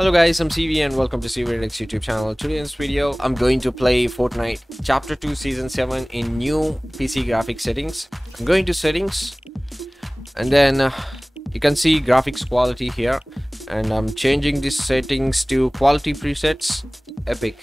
Hello guys, I'm CV and welcome to CVA Redux YouTube channel. Today in this video, I'm going to play Fortnite Chapter 2 Season 7 in new PC graphics settings. I'm going to settings and then uh, you can see graphics quality here and I'm changing these settings to quality presets, epic.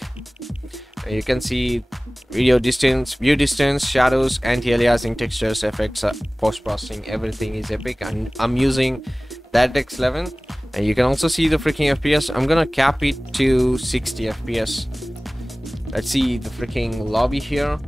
And you can see video distance, view distance, shadows, anti-aliasing textures, effects, uh, post-processing, everything is epic and I'm using DirectX 11 and you can also see the freaking fps i'm gonna cap it to 60 fps let's see the freaking lobby here.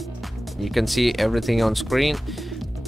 You can see everything on screen.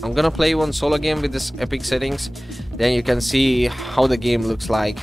I'm gonna play one solo game with this epic settings. Then you can see how the game looks like.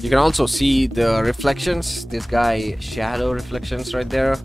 You can also see the reflections. This guy shadow reflections right there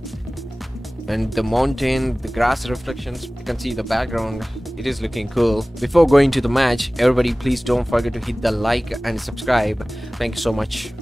and the mountain the grass reflections you can see the background. It is looking cool. Before going to the match everybody please don't forget to hit the like and subscribe. Thank you so much.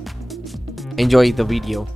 Enjoy the video.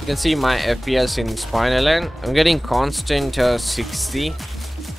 You can see my fps in Spawn Island i'm getting constant uh, 60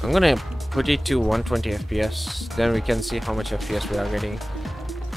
i'm gonna put it to 120 fps then we can see how much fps we are getting.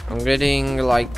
I'm getting like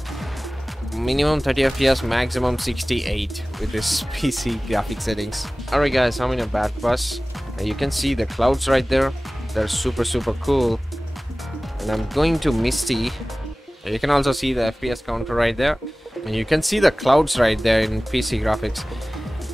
minimum 30 fps maximum 68 with this pc graphic settings. All right guys i'm in a battle bus. You can see the clouds right there. They're super super cool. And i'm going to misty. You can also see the fps counter right there. And you can see the clouds right there in pc graphics.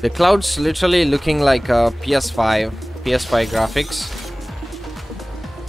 The clouds literally looking like a ps5 ps5 graphics.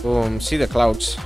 Boom see the clouds.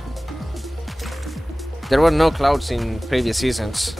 There were no clouds in previous seasons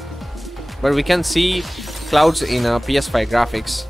but we can see clouds in uh, PS5 graphics.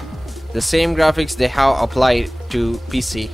The same graphics they have applied to PC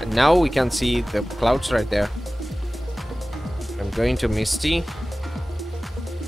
and now we can see the clouds right there. I'm going to Misty.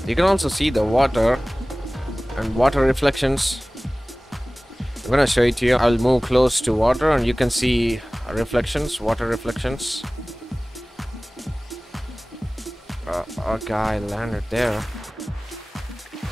You can also see the water and water reflections. I'm gonna show it to you. I'll move close to water and you can see reflections water reflections. Uh, a guy landed there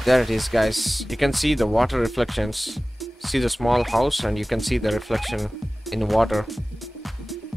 there it is guys. You can see the water reflections. See the small house and you can see the reflection in water.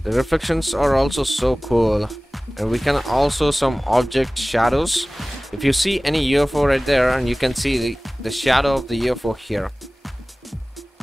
The reflections are also so cool. And we can also some object shadows. If you see any UFO right there and you can see the, the shadow of the UFO here.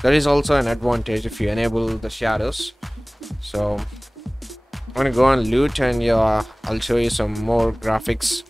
There is also an advantage if you enable the shadows. So I'm gonna go and loot and yeah I'll show you some more graphics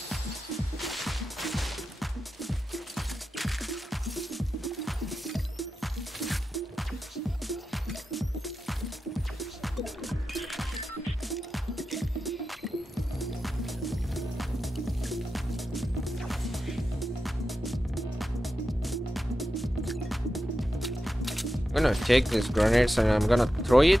gonna take these grenades and I'm gonna throw it.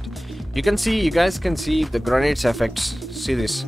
You can see, you guys can see the grenades effects. See this?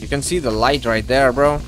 You can see the light right there, bro.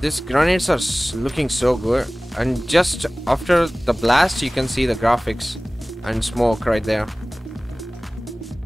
These grenades are looking so good. And just after the blast, you can see the graphics and smoke right there.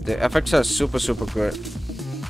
The effects are super, super good.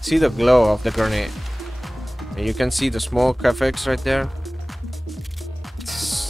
See the glow of the grenade. And you can see the smoke effects right there.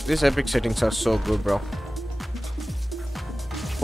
These epic settings are so good, bro.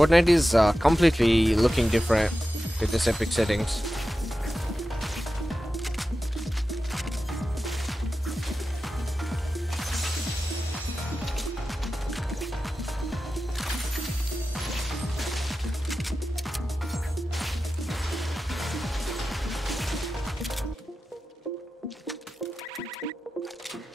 Fortnite is uh, completely looking different with this epic settings.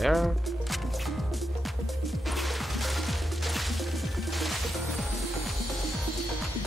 There.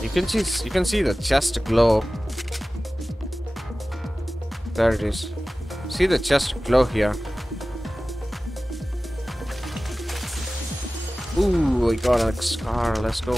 You can see you can see the chest glow. There it is. See the chest glow here. Ooh, I got a scar. Let's go.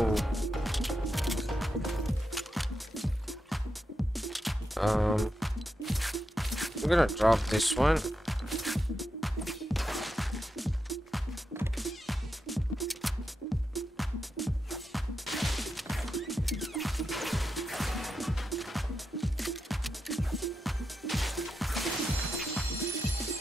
Um, I'm gonna drop this one.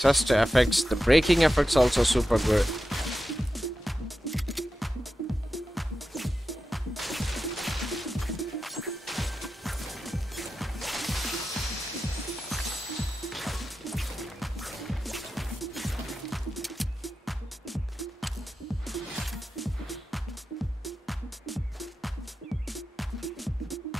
Just effects the braking effects also super good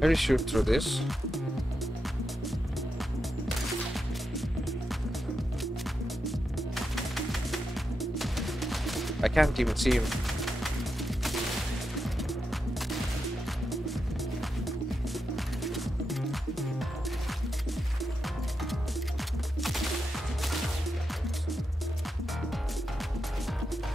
Let me shoot through this. I can't even see him.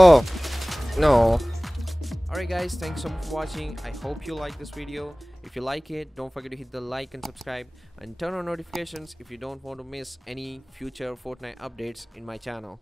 Oh, no. Alright guys, thanks so much for watching. I hope you like this video. If you like it, don't forget to hit the like and subscribe and turn on notifications if you don't want to miss any future Fortnite updates in my channel.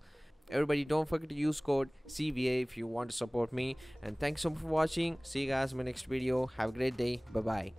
Everybody don't forget to use code CVA if you want to support me. And thanks so much for watching. See you guys in my next video. Have a great day. Bye bye.